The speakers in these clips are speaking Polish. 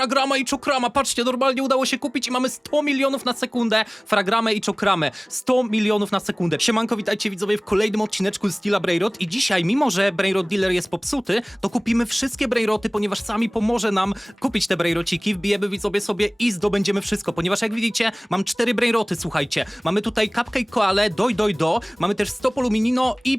Fragrama i Czokrama, patrzcie, normalnie udało się kupić i mamy 100 milionów na sekundę. Fragramę i Czokramę, 100 milionów na sekundę. Siemanko, witajcie widzowie w kolejnym odcineczku z Steela Brainrot i dzisiaj, mimo że Brainrot Dealer jest popsuty, to kupimy wszystkie Brainroty, ponieważ sami pomoże nam kupić te Brainrociki, wbijemy widzowie sobie i zdobędziemy wszystko, ponieważ jak widzicie, mam cztery Brainroty, słuchajcie. Mamy tutaj Cupcake Koale, Doj Doj Do, mamy też Stopolu Minino i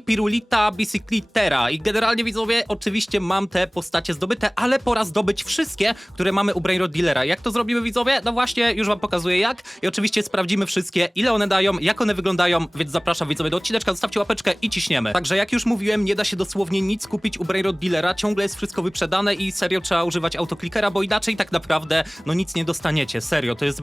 Pirulita Biciclitera. I generalnie widzowie, oczywiście mam te postacie zdobyte, ale pora zdobyć wszystkie, które mamy u Brainrot Dealera. Jak to zrobimy widzowie? No właśnie, już wam pokazuję jak i oczywiście sprawdzimy wszystkie, ile one dają, jak one wyglądają, więc zapraszam widzowie do odcineczka, zostawcie łapeczkę i ciśniemy. Także jak już mówiłem, nie da się dosłownie nic kupić u Brainrot Dealera, ciągle jest wszystko wyprzedane i serio trzeba używać autoklikera, bo inaczej tak naprawdę no nic nie dostaniecie, serio, to jest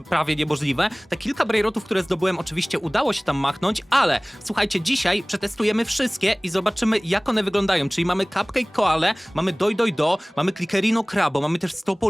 prawie niemożliwe. Te kilka Brainrotów, które zdobyłem, oczywiście udało się tam machnąć, ale słuchajcie, dzisiaj przetestujemy wszystkie i zobaczymy jak one wyglądają, czyli mamy Cupcake Koale, mamy Doj Doj Do, mamy Clickerino Crabo, mamy też Stopo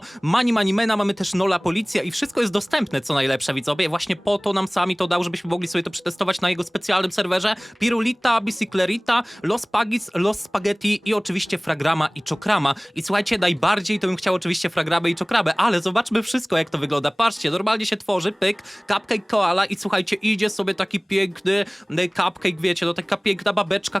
Luminino, Mani Manimena, mamy też Nola Policja i wszystko jest dostępne, co najlepsze widzowie, właśnie po to nam sami to dał, żebyśmy mogli sobie to przetestować na jego specjalnym serwerze, Pirulita, Biciclerita, Los Pagis, Los Spaghetti i oczywiście Fragrama i Czokrama. I słuchajcie, najbardziej to bym chciał oczywiście Fragramę i Czokramę, ale zobaczmy wszystko jak to wygląda, patrzcie, normalnie się tworzy, pyk, Cupcake Koala i słuchajcie, idzie sobie taki piękny e, cupcake, wiecie, no taka piękna babeczka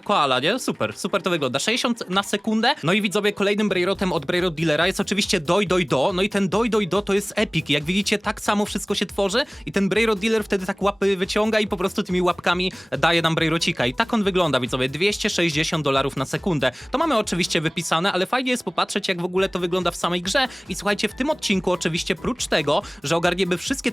koala, nie? Super, super to wygląda. 60 na sekundę. No i widzowie, kolejnym Brayrotem od Brayrot Dealera jest oczywiście Doj Doj Do. No i ten Doj Doj Do to jest epic. Jak widzicie, tak samo wszystko się tworzy i ten Brayrot Dealer wtedy tak łapy wyciąga i po prostu tymi łapkami daje nam Brayrocika. I tak on wygląda, widzowie, 260 dolarów na sekundę. To mamy oczywiście wypisane, ale fajnie jest popatrzeć, jak w ogóle to wygląda w samej grze. I słuchajcie, w tym odcinku oczywiście, prócz tego, że ogarniemy wszystkie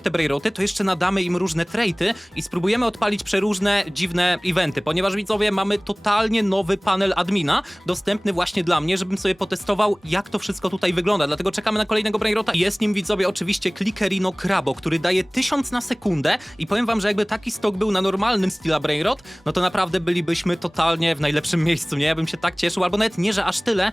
te Brayroty, to jeszcze nadamy im różne traity i spróbujemy odpalić przeróżne dziwne eventy, ponieważ widzowie mamy totalnie nowy panel admina, dostępny właśnie dla mnie, żebym sobie potestował, jak to wszystko tutaj wygląda. Dlatego czekamy na kolejnego Brainrota. Jest nim widzowie oczywiście Clickerino Crabo, który daje 1000 na sekundę i powiem wam, że jakby taki stok był na normalnym Steela Brainrot, no to naprawdę bylibyśmy totalnie w najlepszym miejscu, nie? Ja bym się tak cieszył, albo nawet nie, że aż tyle,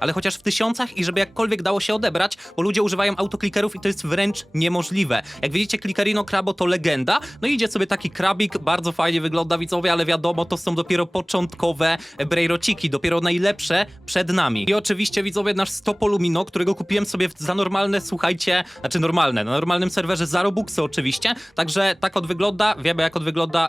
ale chociaż w tysiącach i żeby jakkolwiek dało się odebrać, bo ludzie używają autoklikerów i to jest wręcz niemożliwe. Jak widzicie, Clickerino Crabo to legenda, no i idzie sobie taki krabik, bardzo fajnie wygląda widzowie, ale wiadomo, to są dopiero początkowe Brayrociki, dopiero najlepsze przed nami. I oczywiście widzowie nasz Stopolumino, którego kupiłem sobie za normalne, słuchajcie, znaczy normalne, na normalnym serwerze za Robuxy oczywiście, także tak on wygląda, wiemy jak on wygląda,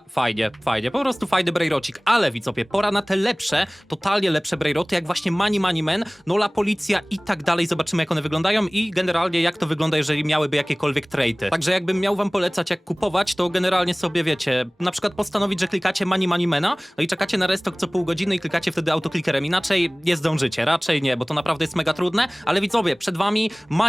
fajnie, fajnie, po prostu fajny Brayrocik, ale widzowie, pora na te lepsze, totalnie lepsze Brayroty, jak właśnie Money Money Man, Nola Policja i tak dalej, zobaczymy jak one wyglądają i generalnie jak to wygląda, jeżeli miałyby jakiekolwiek traity. Także jakbym miał wam polecać jak kupować, to generalnie sobie wiecie, na przykład postanowić, że klikacie Money Money Mana, no i czekacie na restock co pół godziny i klikacie wtedy autoklikerem, inaczej nie zdążycie, raczej nie, bo to naprawdę jest mega trudne, ale widzowie, przed wami Money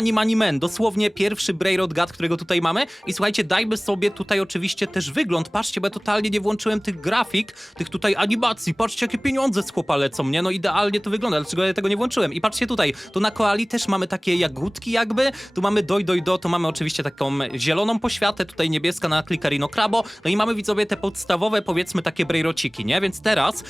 Money Man, dosłownie pierwszy Brayrod Gad, którego tutaj mamy i słuchajcie, dajmy sobie tutaj oczywiście też wygląd, patrzcie, bo ja totalnie nie włączyłem tych grafik, tych tutaj animacji, patrzcie jakie pieniądze z chłopa lecą, nie? No idealnie to wygląda, dlaczego ja tego nie włączyłem? I patrzcie tutaj, tu na koali też mamy takie jagódki jakby, tu mamy doj doj do, tu mamy oczywiście taką zieloną poświatę, tutaj niebieska na Clickerino Crabo, no i mamy widzowie te podstawowe powiedzmy takie brayrociki, nie? Więc teraz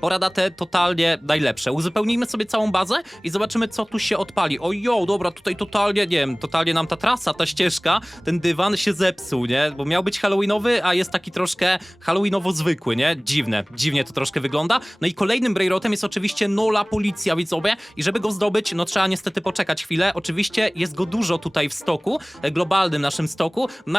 pora na te totalnie najlepsze. Uzupełnijmy sobie całą bazę i zobaczymy co tu się odpali. O jo, dobra, tutaj totalnie, nie wiem, totalnie nam ta trasa, ta ścieżka, ten dywan się zepsuł, nie? Bo miał być halloweenowy, a jest taki troszkę halloweenowo zwykły, nie? Dziwne, dziwnie to troszkę wygląda. No i kolejnym brayrotem jest oczywiście Nola Policja, widzowie, i żeby go zdobyć, no trzeba niestety poczekać chwilę. Oczywiście jest go dużo tutaj w stoku, e, globalnym naszym stoku, no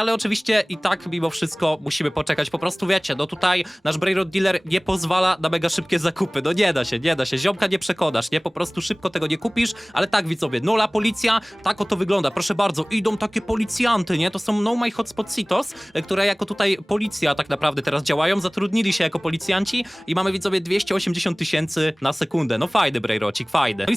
ale oczywiście i tak mimo wszystko musimy poczekać. Po prostu wiecie, no tutaj nasz Brayrod Dealer nie pozwala na mega szybkie zakupy. No nie da się, nie da się. Ziomka nie przekonasz, nie? Po prostu szybko tego nie kupisz, ale tak widzowie, Nola Policja, tak oto wygląda. Proszę bardzo, idą takie policjanty, nie? To są No My Hotspot Citos, e, które jako tutaj policja tak naprawdę teraz działają, zatrudnili się jako policjanci i mamy widzowie 280 tysięcy na sekundę. No fajny Brayrocik, fajny. No i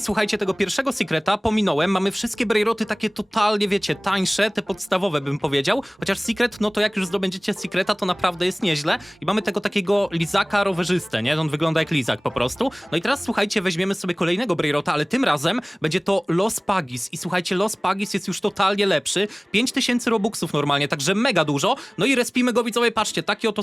słuchajcie, tego pierwszego secreta pominąłem, mamy wszystkie Brayroty takie totalnie, wiecie, tańsze, te podstawowe bym powiedział, chociaż secret, no to jak już zdobędziecie secreta, to naprawdę jest nieźle i mamy tego takiego lizaka rowerzystę, nie? On wygląda jak lizak po prostu. No i teraz słuchajcie, weźmiemy sobie kolejnego Brayrota, ale tym razem będzie to Los Pagis i słuchajcie, Los Pagis jest już totalnie lepszy, 5000 robuxów normalnie, także mega dużo, no i respimy go widzowie, patrzcie, taki oto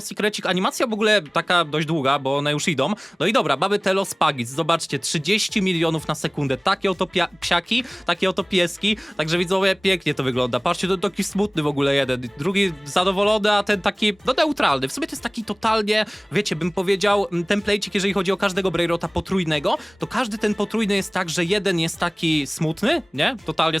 secrecik, animacja w ogóle taka dość długa, bo one już idą, no i dobra, mamy te Los Pagis, zobaczcie, 30 milionów na sekundę, takie oto psiaki, takie oto pieski, także widzowie, pięknie to wygląda, patrzcie, to taki smutny w ogóle jeden, drugi zadowolony, a ten taki, no neutralny, w sumie to jest taki totalnie, wiecie, bym powiedział, mm, template'ik, jeżeli chodzi o każdego Brayrota potrójnego, to każdy ten potrójny jest tak, że jeden jest taki smutny, nie, totalnie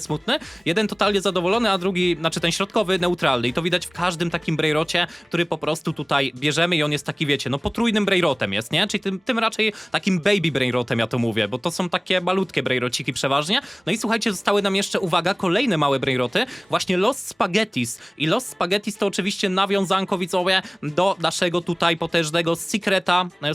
smutny, Jeden totalnie zadowolony, a drugi, znaczy ten środkowy, neutralny. I to widać w każdym takim brejrocie, który po prostu tutaj bierzemy i on jest taki, wiecie, no potrójnym brejrotem jest, nie? Czyli tym, tym raczej takim baby brejrotem ja to mówię, bo to są takie malutkie brejrociki przeważnie. No i słuchajcie, zostały nam jeszcze, uwaga, kolejne małe brejroty, właśnie Los Spaghettis. I Los Spaghettis to oczywiście nawiązanko, widzowie, do naszego tutaj potężnego secreta. E,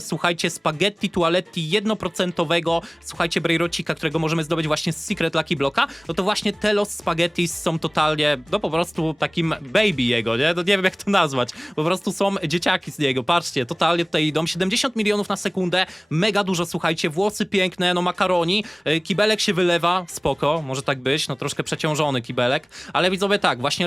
Słuchajcie, spaghetti tualetti jednoprocentowego, słuchajcie, brejrocika, którego możemy zdobyć właśnie z Secret Lucky Blocka. No to właśnie te Los Spaghettis są totalnie, no po prostu takim baby jego, nie? No nie wiem jak to nazwać. Po prostu są dzieciaki z niego, patrzcie, totalnie tutaj idą. 70 milionów na sekundę, mega dużo, słuchajcie, włosy piękne, no makaroni, e, kibelek się wylewa, spoko, może tak być, no troszkę przeciążony kibelek, ale widzowie tak, właśnie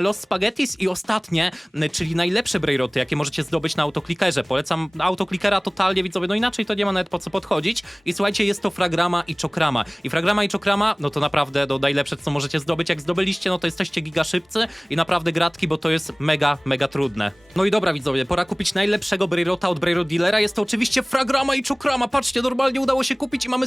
Los Spaghettis i ostatnie, m, czyli najlepsze brejroty, jakie możecie zdobyć na autoklikerze. Polecam autoklikera totalnie, widzowie, no inaczej to nie ma nawet po co podchodzić. I słuchajcie, jest to fragrama i czokrama. I fragrama i czokrama, no to naprawdę no, najlepsze, co możecie zdobyć. Jak zdobyliście, no to jesteście giga szybcy i naprawdę gratki, bo to jest mega, mega trudne. No i dobra, widzowie, pora kupić najlepszego brejrota od Brejrot Dealera. Jest to oczywiście fragrama i czokrama. Patrzcie, normalnie udało się kupić i mamy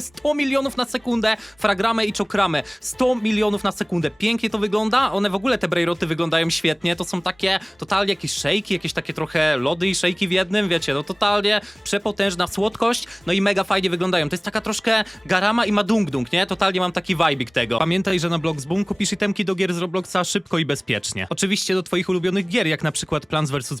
100 milionów na sekundę. Fragramę i czokramę. 100 milionów na sekundę. Pięknie to wygląda. One w ogóle, te brejroty wyglądają świetnie. To są takie totalnie jakieś szejki, jakieś takie trochę lody i szejki w jednym, wiecie, no totalnie przepotężna słodkość, no i mega fajnie wyglądają. To jest taka troszkę garama i madung-dung, nie? Totalnie mam taki vibe'ik tego. Pamiętaj, że na Bloxboom kupisz itemki do gier z Robloxa szybko i bezpiecznie. Oczywiście do twoich ulubionych gier, jak na przykład Plants vs.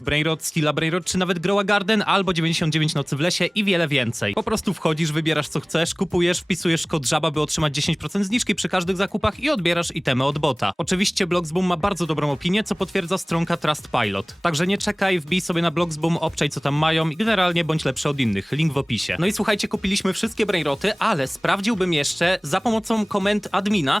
Brainrot, Stila Brainrot, czy nawet Grow a Garden, albo 99 nocy w lesie i wiele więcej. Po prostu wchodzisz, wybierasz co chcesz, kupujesz, wpisujesz kod żaba, by otrzymać 10% zniżki przy każdych zakupach i odbierasz itemy od bota. Oczywiście Bloxboom ma bardzo dobrą opinię, co potwierdza stronka Trustpilot. Także nie czekaj, wbij sobie na Bloxboom, obczaj co tam mają i generalnie bądź lepszy od innych. Link w opisie. No i słuchajcie, kupiliśmy wszystkie brainroty, ale sprawdziłbym jeszcze za pomocą komend admina,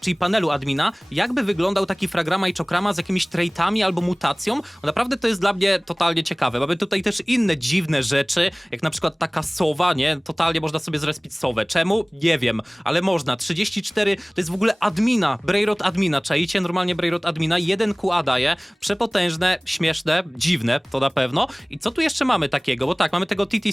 czyli panelu admina, jakby wyglądał taki fragrama i czokrama z jakimiś traitami albo mutacją. Bo naprawdę to jest dla mnie totalnie ciekawe. Mamy tutaj też inne dziwne rzeczy, jak na przykład taka sowa, nie? Totalnie można sobie zrespić sowę. Czemu? Nie wiem, ale można. 34 to jest w ogóle admina, brainrot admina, czaicie? Normalnie brainrot admina, 1 QA daje, przepotężne, śmieszne, dziwne, to na pewno. I co tu jeszcze mamy takiego? Bo tak, mamy tego Titi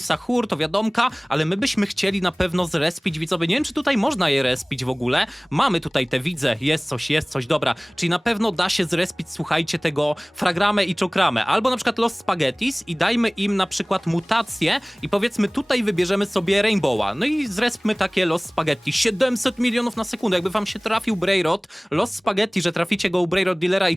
Sahur, to wiadomka, ale my byśmy chcieli na pewno zrespić widzowie. Nie wiem, czy tutaj można je respić w ogóle. Mamy tutaj te widzę, jest coś, jest coś, dobra. Czyli na pewno da się zrespić, słuchajcie, tego fragramę i czokramę. Albo na przykład Los Spaghettis i dajmy im na przykład mutację i powiedzmy tutaj wybierzemy sobie Rainbowa. No i zrespmy takie Los Spaghetti. 700 milionów na sekundę. Jakby wam się trafił Brayrot, Los Spaghetti, że traficie go u Brayrot dealera i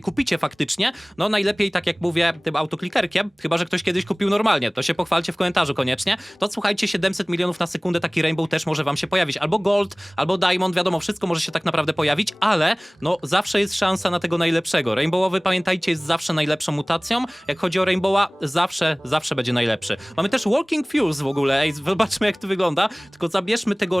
kupicie faktycznie, no najlepiej tak jak mówię, tym autoklikerkiem, chyba że ktoś kiedyś kupił normalnie, to się pochwalcie w komentarzu koniecznie. To słuchajcie, 700 milionów na sekundę taki Rainbow też może wam się pojawić. Albo Gold, albo Diamond, wiadomo, wszystko może się tak naprawdę pojawić, ale no zawsze jest szansa na tego najlepszego. Rainbowowy, pamiętajcie, jest zawsze najlepszą mutacją. Jak chodzi o Rainbowa, zawsze, zawsze będzie najlepszy. Mamy też Walking Fuse w ogóle, ej, zobaczmy jak to wygląda. Tylko zabierzmy tego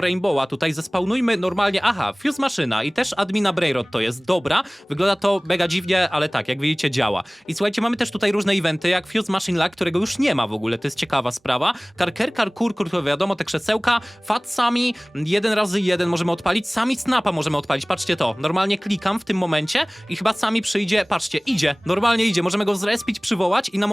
Rainbowa tutaj, zespawnujmy normalnie, aha, Fuse maszyna i też admina Brayrot to jest, dobra. Wygląda to mega dziwnie, ale tak, jak widzicie, działa. I słuchajcie, mamy też tutaj różne eventy, jak Fuse Machine Lag, którego już nie ma w ogóle, to jest ciekawa sprawa. Karker, Karkur, to wiadomo, te krzesełka, Fat Sami, jeden razy jeden możemy odpalić, Sami Snapa możemy odpalić, patrzcie to. Normalnie klikam w tym momencie i chyba Sami przyjdzie, patrzcie, idzie, normalnie idzie, możemy go zrespić, przywołać i nam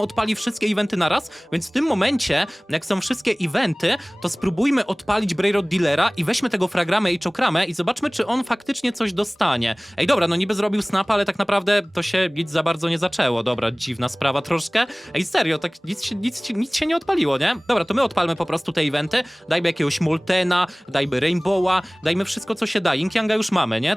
odpali wszystkie eventy naraz, więc w tym momencie, jak są wszystkie eventy, to spróbujmy odpalić Brayrot Dealera i weźmy tego fragramę i czokramę i zobaczmy, czy on faktycznie coś dostanie. Ej, dobra, no niby zrobił snapa, ale tak naprawdę to się nic za bardzo nie zaczęło. Dobra, dziwna sprawa troszkę. Ej, serio, tak nic, się- nic, nic się nie odpaliło, nie? Dobra, to my odpalmy po prostu te eventy, dajmy jakiegoś Moltena, dajmy Rainbowa, dajmy wszystko, co się da. Inkianga już mamy, nie?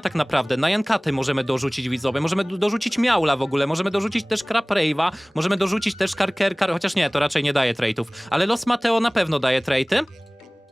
Tak naprawdę. Na Jankaty możemy dorzucić widzowie, możemy do- dorzucić Miaula w ogóle, możemy dorzucić też Crap Rave'a, możemy dorzucić też Karker, Kar... chociaż nie, to raczej nie daje traitów. Ale Los Mateo na pewno daje traity.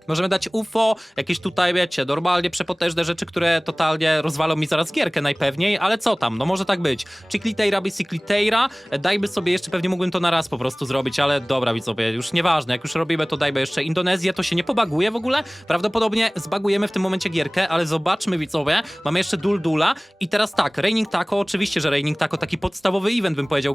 Możemy dać UFO, jakieś tutaj, wiecie, normalnie przepotężne rzeczy, które totalnie rozwalą mi zaraz gierkę najpewniej, ale co tam, no może tak być. Chicliteira, Bicicliteira, dajmy sobie jeszcze, pewnie mógłbym to na raz po prostu zrobić, ale dobra, widzowie, już nieważne, jak już robimy, to dajmy jeszcze Indonezję, to się nie pobaguje w ogóle, prawdopodobnie zbagujemy w tym momencie gierkę, ale zobaczmy, widzowie, mamy jeszcze Duldula i teraz tak, Raining Taco, oczywiście, że Raining Taco, taki podstawowy event, bym powiedział,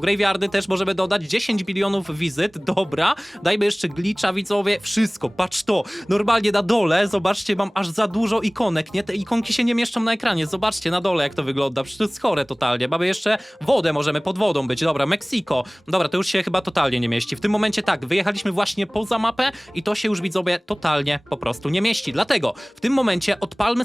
Graveyardy też możemy dodać, 10 bilionów wizyt, dobra, dajmy jeszcze glitcha, widzowie, wszystko, patrz to, normalnie normalnie na dole, zobaczcie, mam aż za dużo ikonek, nie? Te ikonki się nie mieszczą na ekranie, zobaczcie na dole jak to wygląda, przecież to jest chore totalnie. Mamy jeszcze wodę, możemy pod wodą być, dobra, Meksiko. Dobra, to już się chyba totalnie nie mieści. W tym momencie tak, wyjechaliśmy właśnie poza mapę i to się już widzowie totalnie po prostu nie mieści. Dlatego w tym momencie odpalmy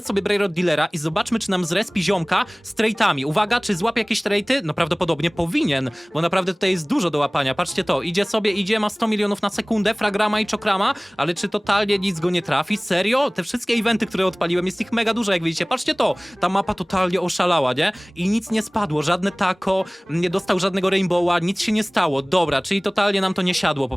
sobie Brainrod Dealera i zobaczmy, czy nam zrespi ziomka z traitami. Uwaga, czy złapie jakieś traity? No prawdopodobnie powinien, bo naprawdę tutaj jest dużo do łapania. Patrzcie to, idzie sobie, idzie, ma 100 milionów na sekundę, fragrama i czokrama, ale czy totalnie nic go nie trafi? Serio? Te wszystkie eventy, które odpaliłem, jest ich mega dużo, jak widzicie. Patrzcie to, ta mapa totalnie oszalała, nie? I nic nie spadło, żadne taco, nie dostał żadnego rainbowa, nic się nie stało. Dobra, czyli totalnie nam to nie siadło po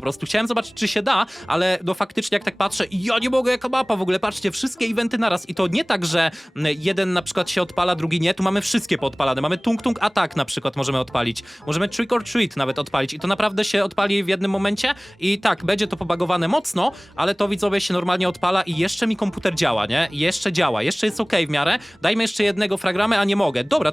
prostu. Chciałem zobaczyć, czy się da, ale no faktycznie jak tak patrzę, ja nie mogę, jaka mapa w ogóle, patrzcie, wszystkie eventy naraz i to nie tak, że mm, jeden na przykład się odpala, drugi nie, tu mamy wszystkie podpalane. Mamy tung tung atak na przykład możemy odpalić. Możemy trick or treat nawet odpalić i to naprawdę się odpali w jednym momencie i tak, będzie to pobagowane mocno, ale to widzowie się normalnie odpala i jeszcze mi komputer działa, nie? Jeszcze działa, jeszcze jest okej w miarę. Dajmy jeszcze jednego fragramę, a nie mogę. Dobra,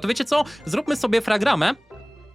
to wiecie co? Zróbmy sobie fragramę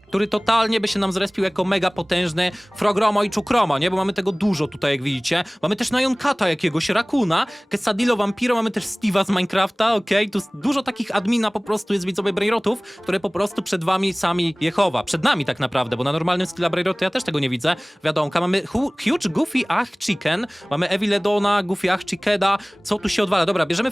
który totalnie by się nam zrespił jako mega potężny Frogroma i Czukroma, nie? Bo mamy tego dużo tutaj, jak widzicie. Mamy też Najonkata jakiegoś, Rakuna, Quesadillo Vampiro, mamy też Steve'a z Minecrafta, okej? Tu jest dużo takich admina po prostu jest widzowie Brainrotów, które po prostu przed wami sami je chowa. Przed nami tak naprawdę, bo na normalnym skilla Brainrotu ja też tego nie widzę. Wiadomka, mamy hu- Huge Goofy Ach Chicken, mamy Eviledona, Goofy Ach Chickeda. Co tu się odwala? Dobra, bierzemy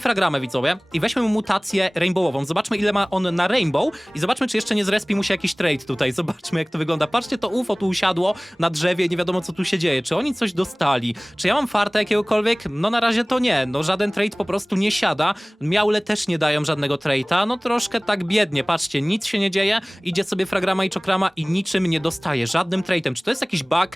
fragramę, widzowie, i weźmy mu mutację rainbowową. Zobaczmy, ile ma on na rainbow i zobaczmy, czy jeszcze nie zrespi mu się jakiś trade tutaj. Zobaczmy, jak to wygląda. Patrzcie, to UFO tu usiadło na drzewie, nie wiadomo, co tu się dzieje. Czy oni coś dostali? Czy ja mam farta jakiegokolwiek? No na razie to nie. No żaden trade po prostu nie siada. Miaule też nie dają żadnego trade'a. No troszkę tak biednie. Patrzcie, nic się nie dzieje. Idzie sobie fragrama i czokrama i niczym nie dostaje. Żadnym trade'em. Czy to jest jakiś bug,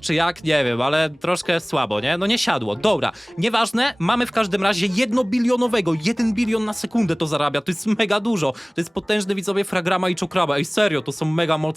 czy jak? Nie wiem, ale troszkę słabo, nie? No nie siadło. Dobra. Nieważne. Mamy w każdym razie jednobilionowego. Jeden bilion na sekundę to zarabia. To jest mega dużo. To jest potężny widzowie fragrama i czokrama. Ej, serio, to są mega mocne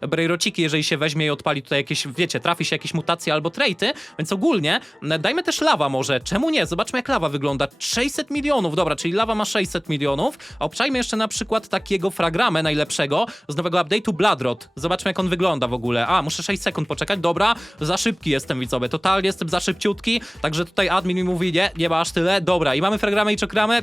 brejrociki, jeżeli się weźmie i odpali tutaj jakieś, wiecie, trafi się jakieś mutacje albo traity, więc ogólnie dajmy też lawa może. Czemu nie? Zobaczmy jak lawa wygląda. 600 milionów, dobra, czyli lawa ma 600 milionów. Obczajmy jeszcze na przykład takiego fragramę najlepszego z nowego update'u Bloodrot. Zobaczmy jak on wygląda w ogóle. A, muszę 6 sekund poczekać, dobra. Za szybki jestem, widzowie, totalnie jestem za szybciutki, także tutaj admin mi mówi, nie, nie ma aż tyle. Dobra, i mamy fragramę i czokramę.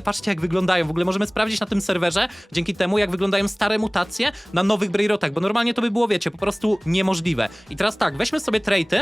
Patrzcie jak wyglądają. W ogóle możemy sprawdzić na tym serwerze, dzięki temu jak wyglądają stare mutacje na nowych Brayrotach, bo normalnie to by było, wiecie, po prostu niemożliwe. I teraz tak, weźmy sobie traity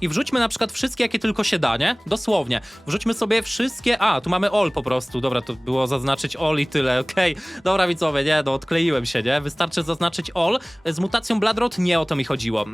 i wrzućmy na przykład wszystkie, jakie tylko się da, nie? Dosłownie. Wrzućmy sobie wszystkie. A, tu mamy all po prostu. Dobra, to było zaznaczyć all i tyle, okej. Dobra, widzowie, nie, no odkleiłem się, nie? Wystarczy zaznaczyć all. Z mutacją Bloodrot nie o to mi chodziło.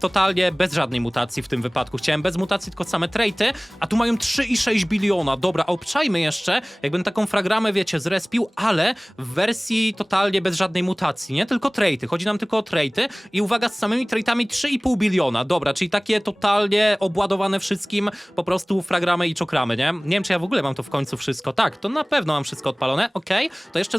Totalnie bez żadnej mutacji w tym wypadku. Chciałem bez mutacji, tylko same traity, a tu mają 3,6 biliona. Dobra, obczajmy jeszcze, jakbym taką fragramę, wiecie, zrespił, ale w wersji totalnie bez żadnej mutacji, nie? Tylko traity. Chodzi nam tylko o traity i uwaga, z samymi traitami 3,5 biliona. Dobra, czyli takie totalnie obładowane wszystkim po prostu fragramy i czokramy, nie? Nie wiem, czy ja w ogóle mam to w końcu wszystko. Tak, to na pewno mam wszystko odpalone. Okej, to jeszcze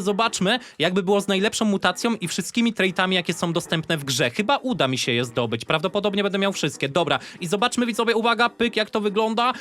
zobaczmy, jakby było z najlepszą mutacją i wszystkimi traitami, jakie są dostępne w grze. Chyba uda mi się je zdobyć. Prawdopodobnie będę miał wszystkie. Dobra, i zobaczmy, widzowie, uwaga, pyk, jak to wygląda.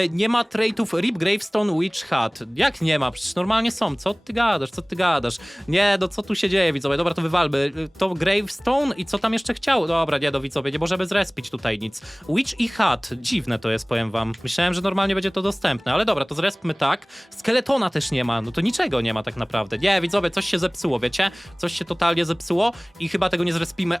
Nie ma traitów Rip Gravestone Witch Hat. Jak nie ma? Przecież normalnie są. Co ty gadasz? Co ty gadasz? Nie, no co tu się dzieje, widzowie? Dobra, to wywalmy. To Gravestone i co tam jeszcze chciał? Dobra, nie, do widzowie, nie możemy zrespić tutaj nic. Witch i Hat. Dziwne to jest, powiem wam. Myślałem, że normalnie będzie to dostępne, ale dobra, to zrespmy tak. Skeletona też nie ma, no to niczego nie ma tak naprawdę. Nie, widzowie, coś się zepsuło, wiecie? Coś się totalnie zepsuło i chyba tego nie zrespimy.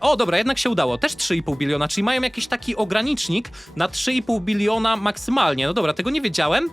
O, dobra, jednak się udało. Też 3,5 biliona, czyli mają jakiś taki ogranicznik na 3,5 biliona maksymalnie. No dobra, tego nie wiedziałem.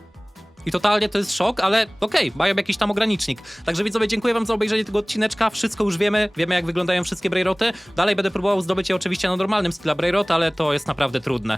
I totalnie to jest szok, ale okej, mają jakiś tam ogranicznik. Także widzowie, dziękuję wam za obejrzenie tego odcineczka. Wszystko już wiemy, wiemy jak wyglądają wszystkie Brayroty. Dalej będę próbował zdobyć je oczywiście na normalnym stylu Brayrot, ale to jest naprawdę trudne.